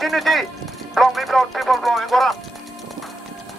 opportunity, long live Lord people blowing water.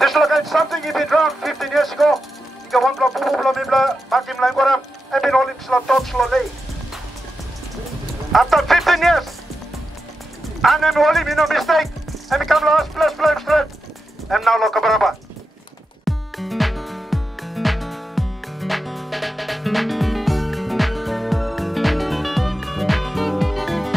Dislocate something if it drowned 15 years ago. You can one blow, boo, blow, me blow, back him like water, and been holding slow, talk slowly. After 15 years, and I'm holding made no mistake, and become last plus, blame straight. I'm now local brother.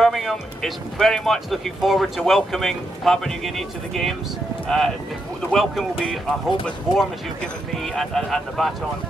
Birmingham is very much looking forward to welcoming Papua New Guinea to the Games. Uh, the, the welcome will be, I hope, as warm as you've given me and, and, and the baton.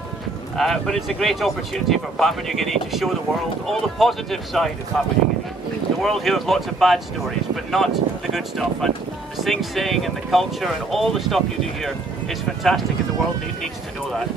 Uh, but it's a great opportunity for Papua New Guinea to show the world all the positive side of Papua New Guinea. The world hears lots of bad stories, but not the good stuff. And the sing sing and the culture and all the stuff you do here is fantastic, and the world needs to know that.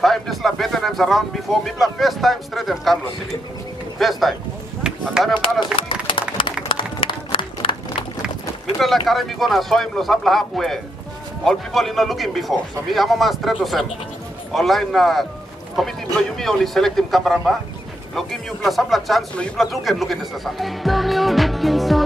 Time this la better around before me first time straight them come. First time. A time em kala city. Mitra la kare mi gona so him lo sabla hap where all people in not looking before. So me I'm a man straight to them. Online uh, committee blow you me only select him Kambaramba. Lo give you plus sabla chance lo you plus look and look in this la